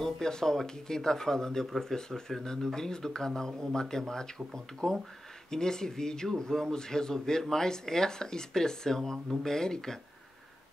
Alô pessoal, aqui quem está falando é o professor Fernando Grins do canal omatemático.com e nesse vídeo vamos resolver mais essa expressão numérica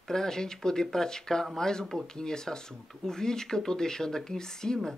para a gente poder praticar mais um pouquinho esse assunto. O vídeo que eu estou deixando aqui em cima,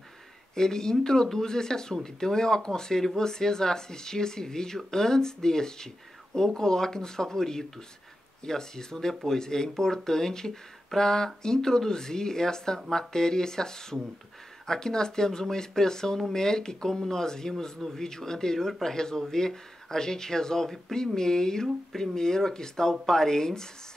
ele introduz esse assunto, então eu aconselho vocês a assistir esse vídeo antes deste ou coloque nos favoritos e assistam depois. É importante para introduzir esta matéria e esse assunto. Aqui nós temos uma expressão numérica e como nós vimos no vídeo anterior, para resolver, a gente resolve primeiro, primeiro aqui está o parênteses,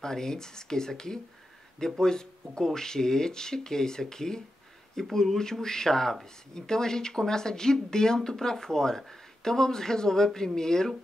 parênteses, que é esse aqui, depois o colchete, que é esse aqui, e por último chaves. Então a gente começa de dentro para fora. Então vamos resolver primeiro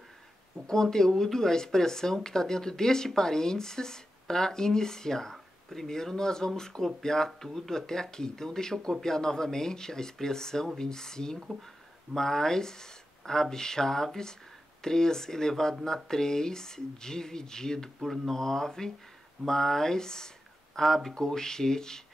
o conteúdo, a expressão que está dentro deste parênteses para iniciar. Primeiro nós vamos copiar tudo até aqui. Então deixa eu copiar novamente a expressão 25 mais abre chaves 3 elevado na 3 dividido por 9 mais abre colchete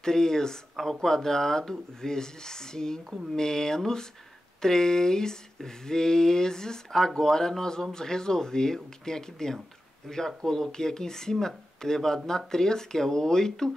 3 ao quadrado vezes 5 menos 3 vezes. Agora nós vamos resolver o que tem aqui dentro. Eu já coloquei aqui em cima elevado na 3, que é 8.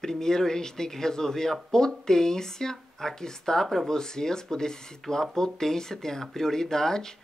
Primeiro a gente tem que resolver a potência. Aqui está para vocês poder se situar. A potência tem a prioridade.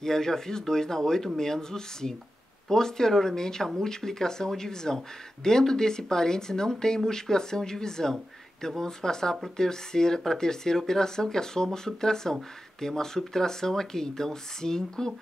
E aí eu já fiz 2 na 8 menos o 5. Posteriormente, a multiplicação ou divisão. Dentro desse parêntese não tem multiplicação ou divisão. Então vamos passar para, terceira, a terceira operação, que é soma ou subtração. Tem uma subtração aqui. Então 5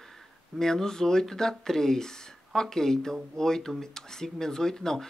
menos 8 dá 3. Ok, então 8, 5 menos 8, não.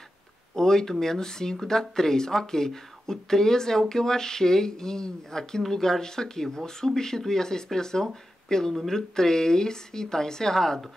8 menos 5 dá 3. Ok, o 3 é o que eu achei em, aqui no lugar disso aqui. Vou substituir essa expressão pelo número 3 e está encerrado.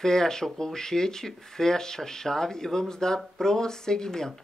Fecha o colchete, fecha a chave e vamos dar prosseguimento.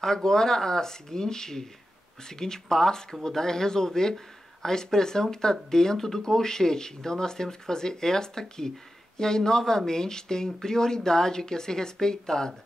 Agora, a seguinte, o seguinte passo que eu vou dar é resolver a expressão que está dentro do colchete. Então, nós temos que fazer esta aqui. E aí, novamente, tem prioridade que a ser respeitada.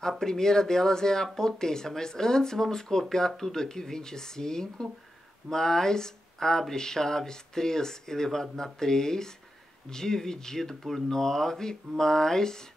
A primeira delas é a potência, mas antes vamos copiar tudo aqui, 25, mais, abre chaves, 3 elevado na 3, dividido por 9, mais,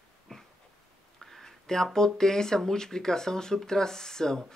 tem a potência, multiplicação e subtração.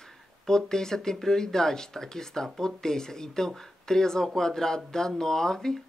Potência tem prioridade, tá? aqui está, potência. Então, 3 ao quadrado dá 9,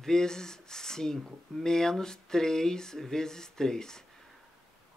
vezes 5, menos 3 vezes 3.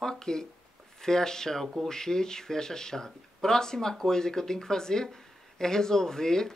Ok, fecha o colchete, fecha a chave. Próxima coisa que eu tenho que fazer é resolver,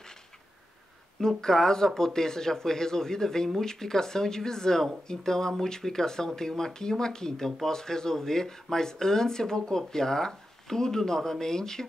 no caso a potência já foi resolvida, vem multiplicação e divisão. Então a multiplicação tem uma aqui e uma aqui, então posso resolver, mas antes eu vou copiar tudo novamente.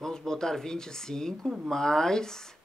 Vamos botar 25 mais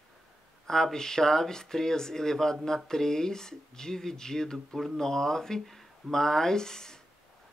abre chaves, 3 elevado na 3, dividido por 9, mais,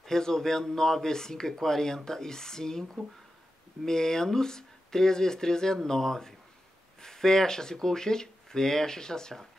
resolvendo 9 vezes 5 é 45, menos 3 vezes 3 é 9. Fecha-se o colchete, fecha-se a chave.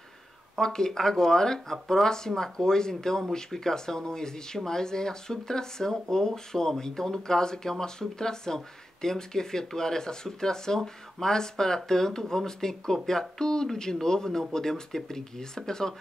Ok, agora a próxima coisa, então a multiplicação não existe mais, é a subtração ou soma. Então no caso aqui é uma subtração temos que efetuar essa subtração, mas para tanto vamos ter que copiar tudo de novo, não podemos ter preguiça, pessoal.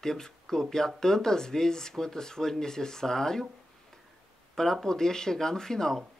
Temos que copiar tantas vezes quantas forem necessário para poder chegar no final.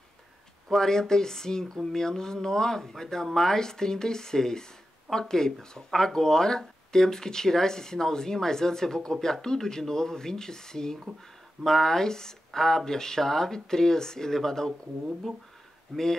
45 menos 9 vai dar mais 36. Ok, pessoal. Agora temos que tirar esse sinalzinho, mas antes eu vou copiar tudo de novo. 25 mais, abre a chave, 3 elevado ao cubo,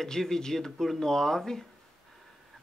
dividido por 9.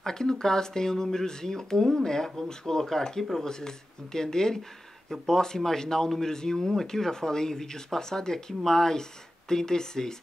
Aqui no caso tem o númerozinho 1, né? Vamos colocar aqui para vocês entenderem. Eu posso imaginar o númerozinho 1 aqui, eu já falei em vídeos passados, e aqui mais 36.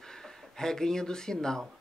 Regrinha do sinal.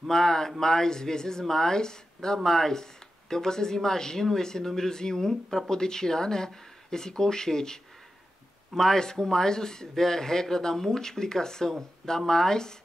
Mais, mais vezes mais dá mais. Então vocês imaginam esse númerozinho 1 para poder tirar né, esse colchete. Mais com mais, a regra da multiplicação dá mais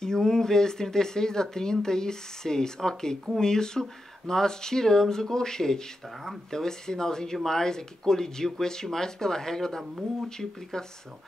e 1 vezes 36 dá 36. Ok, com isso nós tiramos o colchete, tá? Então esse sinalzinho de mais aqui colidiu com este mais pela regra da multiplicação.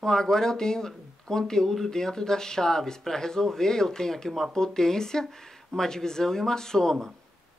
Bom, agora eu tenho conteúdo dentro das chaves. Para resolver, eu tenho aqui uma potência, uma divisão e uma soma.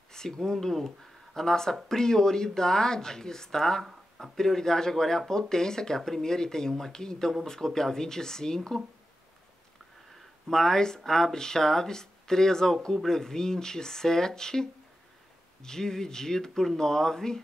Segundo a nossa prioridade, aqui está, a prioridade agora é a potência, que é a primeira e tem uma aqui, então vamos copiar 25, mais, abre chaves, 3 ao cubo é 27, dividido por 9,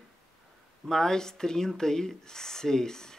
mais 36.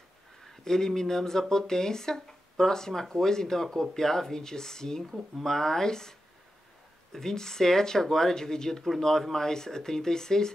Eliminamos a potência, próxima coisa, então, é copiar 25 mais 27 agora dividido por 9 mais 36,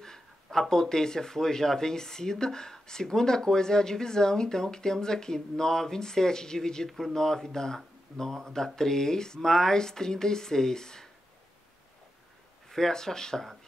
a potência foi já vencida. Segunda coisa é a divisão, então, que temos aqui. 9, 27 dividido por 9 dá, no, dá 3, mais 36. Fecha a chave.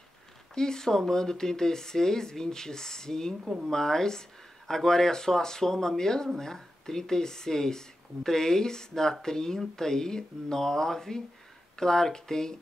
E somando 36, 25, mais... Agora é só a soma mesmo, né? 36 com 3 dá 39. Claro que tem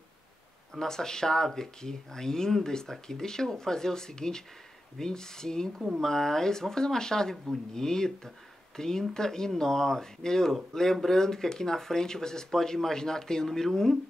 a nossa chave aqui, ainda está aqui. Deixa eu fazer o seguinte, 25 mais, vamos fazer uma chave bonita, 39. Melhorou. Lembrando que aqui na frente vocês podem imaginar que tem o número 1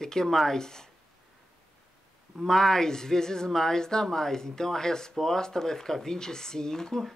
e aqui é mais. Mais vezes mais dá mais. Então a resposta vai ficar 25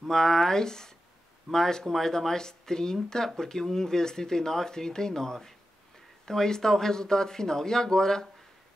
mais, mais com mais dá mais 30, porque 1 vezes 39, 39. Então aí está o resultado final. E agora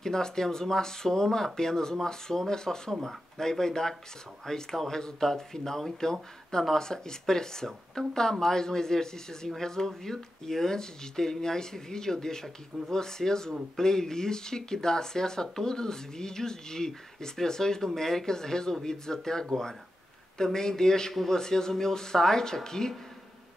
que nós temos uma soma, apenas uma soma, é só somar. Daí vai dar, aí está o resultado final, então, da nossa expressão. Então tá mais um exercíciozinho resolvido. E antes de terminar esse vídeo, eu deixo aqui com vocês o playlist que dá acesso a todos os vídeos de expressões numéricas resolvidos até agora. Também deixo com vocês o meu site aqui,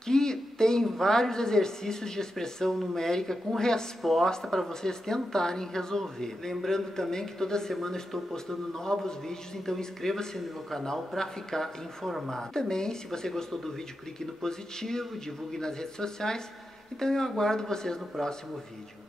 que tem vários exercícios de expressão numérica com resposta para vocês tentarem resolver. Lembrando também que toda semana estou postando novos vídeos, então inscreva-se no meu canal para ficar informado. Também, se você gostou do vídeo, clique no positivo, divulgue nas redes sociais. Então eu aguardo vocês no próximo vídeo.